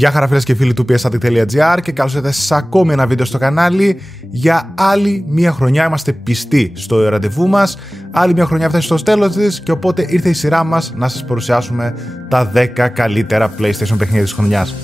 Γεια χαρά φίλες και φίλοι του psstatic.gr και καλώς ήρθατε σε ακόμη ένα βίντεο στο κανάλι. Για άλλη μία χρονιά είμαστε πιστοί στο ραντεβού μας. Άλλη μία χρονιά φτάσει στο τέλος της και οπότε ήρθε η σειρά μας να σας παρουσιάσουμε τα 10 καλύτερα PlayStation παιχνίδια της χρονιάς.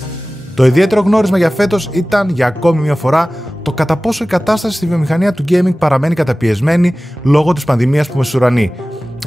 Το ιδιαίτερο γνώρισμα για φέτος ήταν για ακόμη μια φορά το κατά πόσο η κατάσταση στη βιομηχανία του gaming παραμένει καταπιεσμένη λόγω της πανδημίας που μεσουρανεί.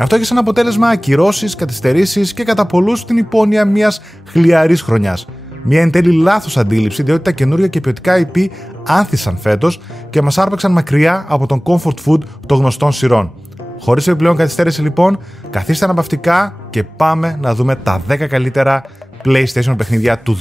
Αυτό έχει σαν αποτέλεσμα ακυρώσεις, καθυστερήσεις και κατά πολλούς την υπόνοια μιας χλιαρής χρονιάς. Μια εν τέλει λάθος αντίληψη, διότι τα καινούργια και ποιοτικά IP άνθησαν φέτος και μας άρπαξαν μακριά από τον comfort food των γνωστών σειρών. Χωρίς επιπλέον καθυστέρηση λοιπόν, καθίστε αναπαυτικά και πάμε να δούμε τα 10 καλύτερα PlayStation παιχνίδια του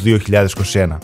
2021.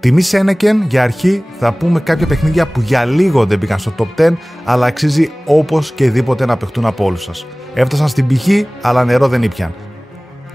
Τιμή Σένεκεν, για αρχή θα πούμε κάποια παιχνίδια που για λίγο δεν μπήκαν στο top 10, αλλά αξίζει όπως και δίποτε να παιχτούν από όλους σας. Έφτασαν στην πηγή, αλλά νερό δεν ήπιαν.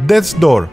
Death's Door.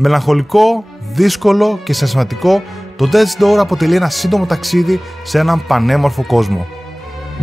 Μελαγχολικό, δύσκολο και συναισθηματικό, το Death's Door αποτελεί ένα σύντομο ταξίδι σε έναν πανέμορφο κόσμο.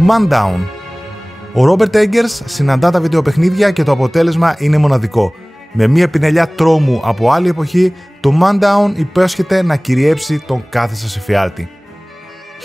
Man Down. Ο Robert Eggers συναντά τα βιντεοπαιχνίδια και το αποτέλεσμα είναι μοναδικό. Με μια πινελιά τρόμου από άλλη εποχή, το Man Down υπέσχεται να κυριέψει τον κάθε σας εφιάλτη.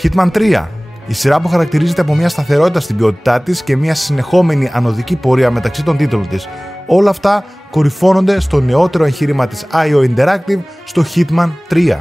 Hitman 3. Η σειρά που χαρακτηρίζεται από μια σταθερότητα στην ποιότητά της και μια συνεχόμενη ανωδική πορεία μεταξύ των τίτλων της. Όλα αυτά κορυφώνονται στο νεότερο εγχείρημα της IO Interactive στο Hitman 3.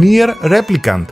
Near Replicant.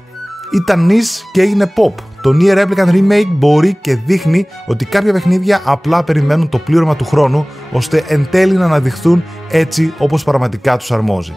Ήταν νης και έγινε pop. Το Near Replicant Remake μπορεί και δείχνει ότι κάποια παιχνίδια απλά περιμένουν το πλήρωμα του χρόνου ώστε εν τέλει να αναδειχθούν έτσι όπως πραγματικά τους αρμόζει.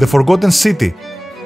The Forgotten City.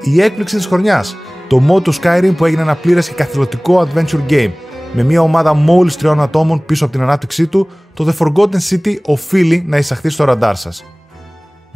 Η έκπληξη της χρονιάς. Το mod του Skyrim που έγινε ένα πλήρες και καθηλωτικό adventure game με μια ομάδα μόλις τριών ατόμων πίσω από την ανάπτυξή του, το The Forgotten City οφείλει να εισαχθεί στο ραντάρ σας.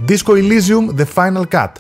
Disco Elysium The Final Cut.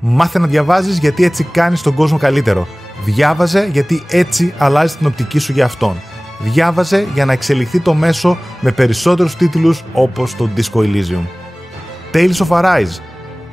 Μάθε να διαβάζεις γιατί έτσι κάνεις τον κόσμο καλύτερο. Διάβαζε γιατί έτσι αλλάζεις την οπτική σου για αυτόν. Διάβαζε για να εξελιχθεί το μέσο με περισσότερους τίτλους όπως το Disco Elysium. Tales of Arise.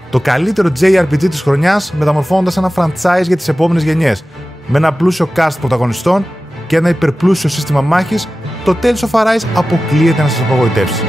Το καλύτερο JRPG της χρονιάς μεταμορφώνοντας ένα franchise για τις επόμενες γενιές. Με ένα πλούσιο cast πρωταγωνιστών και ένα υπερπλούσιο σύστημα μάχης, το Tales of Arise αποκλείεται να σας απογοητεύσει.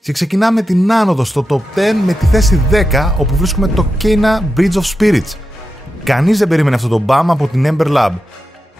Και ξεκινάμε την άνοδο στο top 10 με τη θέση 10 όπου βρίσκουμε το Kena Bridge of Spirits. Κανείς δεν περίμενε αυτό το μπαμ από την Ember Lab.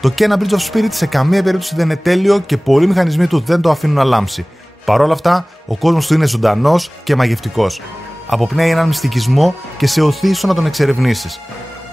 Το Kena Bridge of Spirits σε καμία περίπτωση δεν είναι τέλειο και πολλοί μηχανισμοί του δεν το αφήνουν να λάμψει. Παρ' όλα αυτά, ο κόσμος του είναι ζωντανός και μαγευτικός. Αποπνέει έναν μυστικισμό και σε οθείς στο να τον εξερευνήσεις.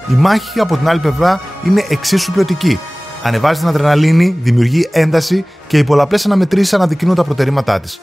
Η μάχη από την άλλη πλευρά είναι εξίσου ποιοτική. Ανεβάζει την αδρεναλίνη, δημιουργεί ένταση και οι πολλαπλές αναμετρήσεις αναδεικνύουν τα προτερήματά της.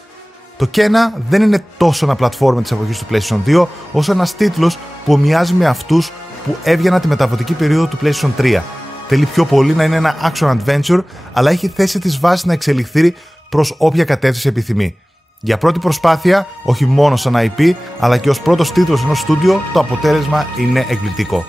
Το Kena δεν είναι τόσο ένα πλατφόρμα της εποχής του PlayStation 2, όσο ένας τίτλος που ομοιάζει με αυτούς που έβγαιναν τη μεταβατική περίοδο του PlayStation 3. Θέλει πιο πολύ να είναι ένα action adventure, αλλά έχει θέσει της βάσης να εξελιχθεί προς όποια κατεύθυνση επιθυμεί. Για πρώτη προσπάθεια, όχι μόνο σαν IP, αλλά και ως πρώτος τίτλος ενός στούντιο, το αποτέλεσμα είναι εκπληκτικό.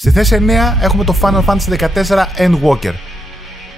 Στη θέση 9 έχουμε το Final Fantasy XIV Endwalker.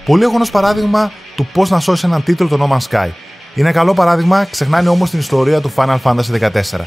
Πολύ εγγονό παράδειγμα του πώς να σώσεις έναν τίτλο το No Man's Sky. Είναι καλό παράδειγμα, ξεχνάνε όμως την ιστορία του Final Fantasy XIV.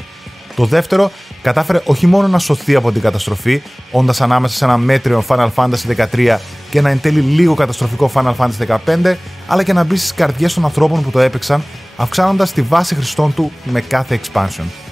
Το δεύτερο κατάφερε όχι μόνο να σωθεί από την καταστροφή, όντας ανάμεσα σε ένα μέτριο Final Fantasy 13 και ένα εν τέλει λίγο καταστροφικό Final Fantasy 15, αλλά και να μπει στις καρδιές των ανθρώπων που το έπαιξαν, αυξάνοντας τη βάση χρηστών του με κάθε expansion.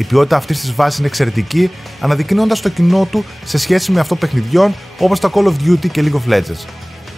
Η ποιότητα αυτής της βάσης είναι εξαιρετική, αναδεικνύοντας το κοινό του σε σχέση με αυτό παιχνιδιών όπως τα Call of Duty και League of Legends.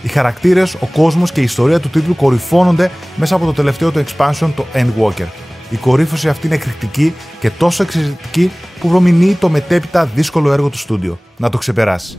Οι χαρακτήρες, ο κόσμος και η ιστορία του τίτλου κορυφώνονται μέσα από το τελευταίο του expansion, το Endwalker. Η κορύφωση αυτή είναι εκρηκτική και τόσο εξαιρετική που προμηνύει το μετέπειτα δύσκολο έργο του στούντιο. Να το ξεπεράσει.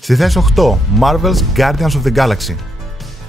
Στη θέση 8, Marvel's Guardians of the Galaxy.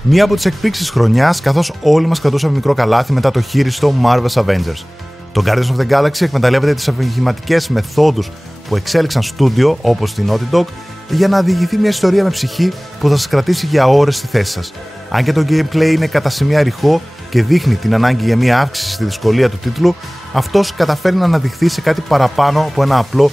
Μία από τις εκπλήξεις χρονιάς, καθώς όλοι μας κρατούσαμε μικρό καλάθι μετά το χείριστο Marvel's Avengers. Το Guardians of the Galaxy εκμεταλλεύεται τις αφηγηματικές μεθόδους που εξέλιξαν στούντιο όπως την Naughty Dog για να διηγηθεί μια ιστορία με ψυχή που θα σας κρατήσει για ώρες στη θέση σας. Αν και το gameplay είναι κατά σημεία ρηχό και δείχνει την ανάγκη για μια αύξηση στη δυσκολία του τίτλου, αυτός καταφέρει να αναδειχθεί σε κάτι παραπάνω από ένα απλό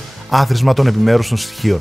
άθροισμα των επιμέρους των στοιχείων.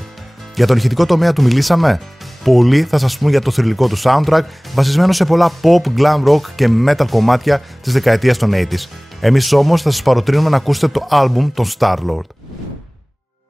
Για τον ηχητικό τομέα του μιλήσαμε; Πολλοί θα σας πούν για το θρηλυκό του soundtrack, βασισμένο σε πολλά pop, glam rock και metal κομμάτια της δεκαετίας των 80s. Εμείς όμως θα σας παροτρύνουμε να ακούσετε το album των Star-Lord.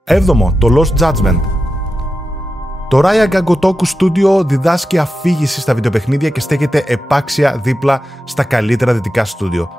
7. Το Lost Judgment. Το Raya Gagotoku Studio διδάσκει αφήγηση στα βιντεοπαιχνίδια και στέκεται επάξια δίπλα στα καλύτερα δυτικά στούντιο.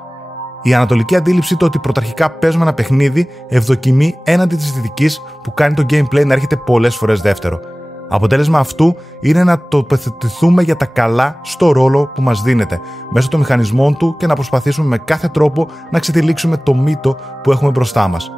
Η ανατολική αντίληψη το ότι πρωταρχικά παίζουμε ένα παιχνίδι ευδοκιμεί έναντι της δυτικής που κάνει το gameplay να έρχεται πολλές φορές δεύτερο. Αποτέλεσμα αυτού είναι να τοποθετηθούμε για τα καλά στο ρόλο που μας δίνεται, μέσω των μηχανισμών του και να προσπαθήσουμε με κάθε τρόπο να ξετυλίξουμε το μύτο που έχουμε μπροστά μας.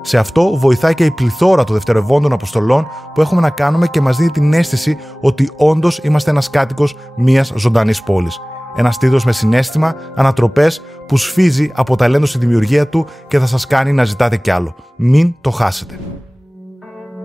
Σε αυτό βοηθάει και η πληθώρα των δευτερευόντων αποστολών που έχουμε να κάνουμε και μας δίνει την αίσθηση ότι όντως είμαστε ένας κάτοικος μιας ζωντανής πόλης. Ένας τίτλο με συνέστημα, ανατροπές που σφίζει από ταλέντο στη δημιουργία του και θα σας κάνει να ζητάτε κι άλλο. Μην το χάσετε.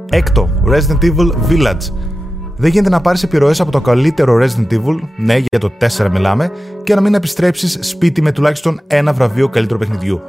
Έκτο, Resident Evil Village. Δεν γίνεται να πάρεις επιρροές από το καλύτερο Resident Evil, ναι, για το 4 μιλάμε, και να μην επιστρέψεις σπίτι με τουλάχιστον ένα βραβείο καλύτερο παιχνιδιού.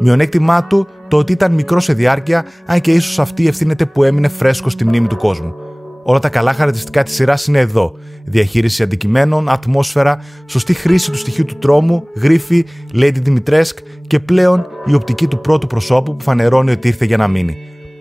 Μειονέκτημά του το ότι ήταν μικρό σε διάρκεια, αν και ίσως αυτή ευθύνεται που έμεινε φρέσκο στη μνήμη του κόσμου. Όλα τα καλά χαρακτηριστικά της σειράς είναι εδώ. Διαχείριση αντικειμένων, ατμόσφαιρα, σωστή χρήση του στοιχείου του τρόμου, γρίφη, Lady Dimitrescu και πλέον η οπτική του πρώτου προσώπου που φανερώνει ότι ήρθε για να μείνει.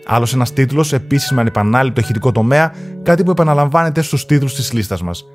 Άλλος ένας τίτλος επίσης με ανεπανάληπτο ηχητικό τομέα, κάτι που επαναλαμβάνεται στους τίτλους της λίστας μας.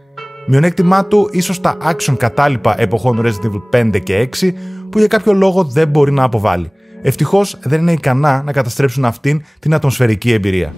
Μειονέκτημά του ίσως τα action κατάλοιπα εποχών Resident Evil 5 και 6, που για κάποιο λόγο δεν μπορεί να αποβάλει. Ευτυχώς δεν είναι ικανά να καταστρέψουν αυτήν την ατμοσφαιρική εμπειρία.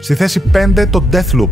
Στη θέση 5 το Deathloop.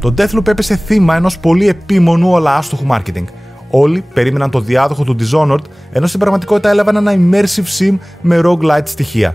Το Deathloop έπεσε θύμα ενός πολύ επίμονου αλλά άστοχου marketing. Όλοι περίμεναν το διάδοχο του Dishonored, ενώ στην πραγματικότητα έλαβαν ένα immersive sim με roguelite στοιχεία.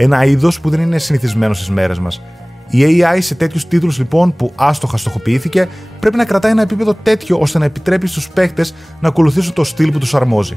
Ένα είδος που δεν είναι συνηθισμένος στις μέρες μας. Η AI σε τέτοιους τίτλους λοιπόν που άστοχα στοχοποιήθηκε πρέπει να κρατάει ένα επίπεδο τέτοιο ώστε να επιτρέπει στους παίχτες να ακολουθήσουν το στυλ που τους αρμόζει.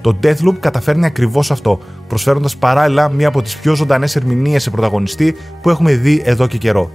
Το Deathloop καταφέρνει ακριβώς αυτό, προσφέροντας παράλληλα μία από τις πιο ζωντανές ερμηνείες σε πρωταγωνιστή που έχουμε δει εδώ και καιρό.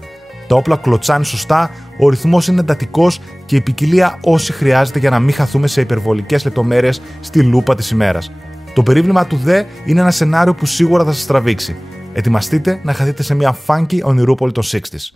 Τα όπλα κλωτσάνε σωστά, ο ρυθμός είναι εντατικός και η ποικιλία όση χρειάζεται για να μην χαθούμε σε υπερβολικές λεπτομέρειες στη λούπα της ημέρας. Το περίβλημα του ΔΕ είναι ένα σενάριο που σίγουρα θα σας τραβήξει. Ετοιμαστείτε να χαθείτε σε μια funky ονειρούπολη των 60s.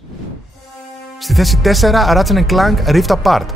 Στη θέση 4, Ratchet Clank Rift Apart.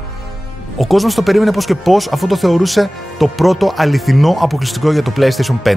Ο κόσμος το περίμενε πώς και πώς αφού το θεωρούσε το πρώτο αληθινό αποκλειστικό για το PlayStation 5.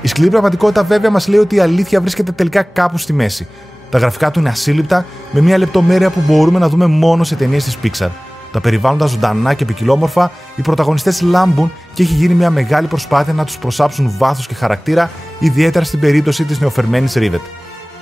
Η σκληρή πραγματικότητα βέβαια μας λέει ότι η αλήθεια βρίσκεται τελικά κάπου στη μέση. Τα γραφικά του είναι ασύλληπτα, με μια λεπτομέρεια που μπορούμε να δούμε μόνο σε ταινίες της Pixar. Τα περιβάλλοντα ζωντανά και ποικιλόμορφα, οι πρωταγωνιστές λάμπουν και έχει γίνει μια μεγάλη προσπάθεια να τους προσάψουν βάθος και χαρακτήρα, ιδιαίτερα στην περίπτωση της νεοφερμένης Rivet.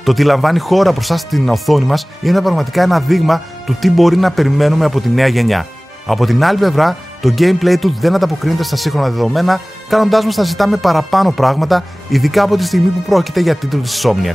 Το ότι λαμβάνει χώρα μπροστά στην οθόνη μας είναι πραγματικά ένα δείγμα του τι μπορεί να περιμένουμε από τη νέα γενιά. Από την άλλη πλευρά, το gameplay του δεν ανταποκρίνεται στα σύγχρονα δεδομένα, κάνοντάς μας να ζητάμε παραπάνω πράγματα, ειδικά από τη στιγμή που πρόκειται για τίτλο της Insomniac.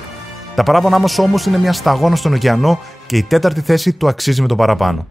Τα παράπονά μας όμως είναι μια σταγόνα στον ωκεανό και η τέταρτη θέση του αξίζει με το παραπάνω.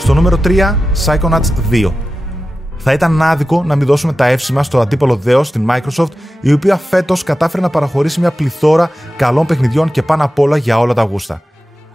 Στο νούμερο 3, Psychonauts 2. Θα ήταν άδικο να μην δώσουμε τα εύσημα στο αντίπολο δέος στην Microsoft, η οποία φέτος κατάφερε να παραχωρήσει μια πληθώρα καλών παιχνιδιών και πάνω απ' όλα για όλα τα γούστα.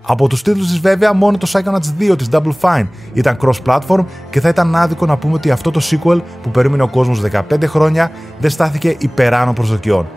Από τους τίτλους της, βέβαια, μόνο το Psychonauts 2 της Double Fine ήταν cross-platform και θα ήταν άδικο να πούμε ότι αυτό το sequel που περίμενε ο κόσμος 15 χρόνια δεν στάθηκε υπεράνω προσδοκιών.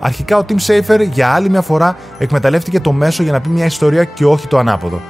Αρχικά ο Tim Schafer για άλλη μια φορά εκμεταλλεύτηκε το μέσο για να πει μια ιστορία και όχι το ανάποδο.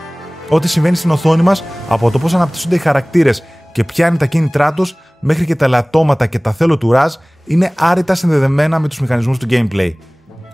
Ό,τι συμβαίνει στην οθόνη μας, από το πώς αναπτύσσονται οι χαρακτήρες και ποια είναι τα κίνητρά τους, μέχρι και τα λατώματα και τα θέλω του Raz, είναι άρρητα συνδεδεμένα με τους μηχανισμούς του gameplay.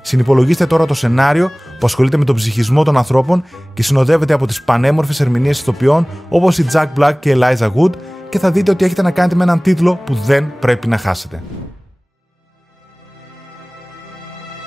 Συνυπολογίστε τώρα το σενάριο που ασχολείται με τον ψυχισμό των ανθρώπων και συνοδεύεται από τις πανέμορφες ερμηνείες ηθοποιών όπως η Jack Black και η Eliza Wood και θα δείτε ότι έχετε να κάνετε με έναν τίτλο που δεν πρέπει να χάσετε.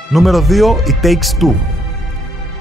Νούμερο 2, η Takes 2.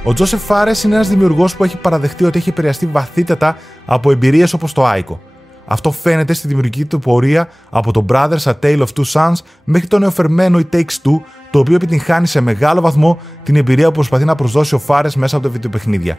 Ο Τζόσεφ Φάρες είναι ένας δημιουργός που έχει παραδεχτεί ότι έχει επηρεαστεί βαθύτατα από εμπειρίες όπως το Aiko. Αυτό φαίνεται στη δημιουργική του πορεία από το Brothers A Tale of Two Sons μέχρι το νεοφερμένο It Takes Two, το οποίο επιτυγχάνει σε μεγάλο βαθμό την εμπειρία που προσπαθεί να προσδώσει ο Φάρες μέσα από τα βιντεοπαιχνίδια.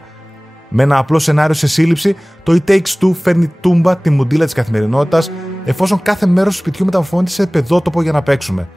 Με ένα απλό σενάριο σε σύλληψη, το It Takes Two φέρνει τούμπα τη μοντίλα της καθημερινότητας, εφόσον κάθε μέρος του σπιτιού μεταμορφώνεται σε παιδότοπο για να παίξουμε.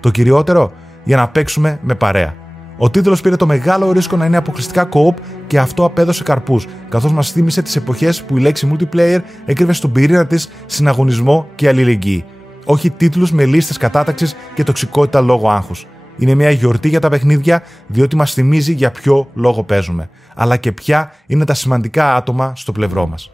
Το κυριότερο, για να παίξουμε με παρέα. Ο τίτλος πήρε το μεγάλο ρίσκο να είναι αποκλειστικά co-op και αυτό απέδωσε καρπούς, καθώς μας θύμισε τις εποχές που η λέξη multiplayer έκρυβε στον πυρήνα της συναγωνισμό και αλληλεγγύη. Όχι τίτλους με λίστες κατάταξης και τοξικότητα λόγω άγχους. Είναι μια γιορτή για τα παιχνίδια, διότι μας θυμίζει για ποιο λόγο παίζουμε, αλλά και ποια είναι τα σημαντικά άτομα στο πλευρό μας.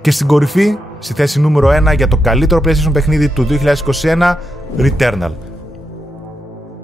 Και στην κορυφή, στη θέση νούμερο 1 για το καλύτερο PlayStation παιχνίδι του 2021, Returnal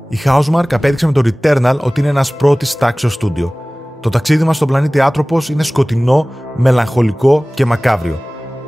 Η Housemark απέδειξε με το Returnal ότι είναι ένας πρώτης τάξεως στούντιο. Το ταξίδι μας στον πλανήτη Άτροπος είναι σκοτεινό, μελαγχολικό και μακάβριο.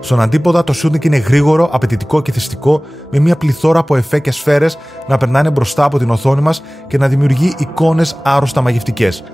Στον αντίποδα, το shooting είναι γρήγορο, απαιτητικό και θυστικό, με μια πληθώρα από εφέ και σφαίρες να περνάνε μπροστά από την οθόνη μας και να δημιουργεί εικόνες άρρωστα μαγευτικές.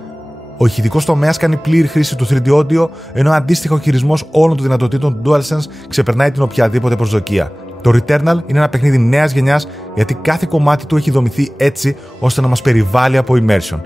Ο ηχητικός τομέας κάνει πλήρη χρήση του 3D audio, ενώ ο αντίστοιχο χειρισμός όλων των δυνατοτήτων του DualSense ξεπερνάει την οποιαδήποτε προσδοκία. Το Returnal είναι ένα παιχνίδι νέας γενιάς γιατί κάθε κομμάτι του έχει δομηθεί έτσι ώστε να μας περιβάλλει από immersion.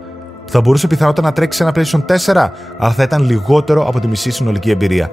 Θα μπορούσε πιθανότατα να τρέξει σε ένα PlayStation 4, αλλά θα ήταν λιγότερο από τη μισή συνολική εμπειρία.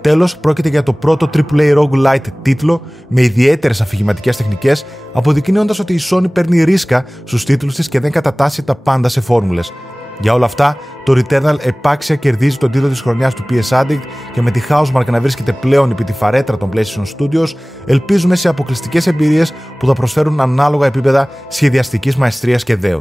Τέλος, πρόκειται για το πρώτο AAA roguelite τίτλο με ιδιαίτερες αφηγηματικές τεχνικές, αποδεικνύοντας ότι η Sony παίρνει ρίσκα στους τίτλους της και δεν κατατάσσει τα πάντα σε φόρμουλες. Για όλα αυτά, το Returnal επάξια κερδίζει τον τίτλο της χρονιάς του PS Addict και με τη Housemark να βρίσκεται πλέον επί τη φαρέτρα των PlayStation Studios, ελπίζουμε σε αποκλειστικές εμπειρίες που θα προσφέρουν ανάλογα επίπεδα σχεδιαστικής μαεστρίας και δέου.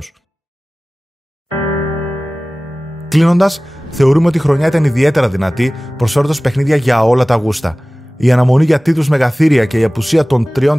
Κλείνοντας, θεωρούμε ότι η χρονιά ήταν ιδιαίτερα δυνατή, προσφέροντας παιχνίδια για όλα τα γούστα. Η αναμονή για τίτλους μεγαθύρια και η απουσία των 3-4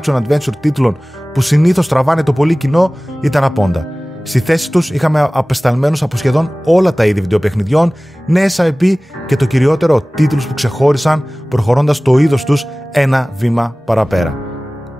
action adventure τίτλων που συνήθως τραβάνε το πολύ κοινό ήταν απόντα. Στη θέση τους είχαμε απεσταλμένους από σχεδόν όλα τα είδη βιντεοπαιχνιδιών, νέες IP και το κυριότερο τίτλους που ξεχώρισαν προχωρώντας το είδος τους ένα βήμα παραπέρα.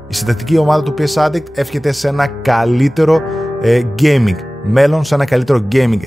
Η συντακτική ομάδα του PS Addict εύχεται σε ένα καλύτερο ε, gaming μέλλον, σε ένα καλύτερο gaming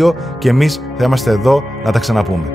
2022 και εμείς θα είμαστε εδώ να τα ξαναπούμε.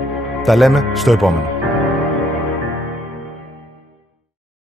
Τα λέμε στο επόμενο.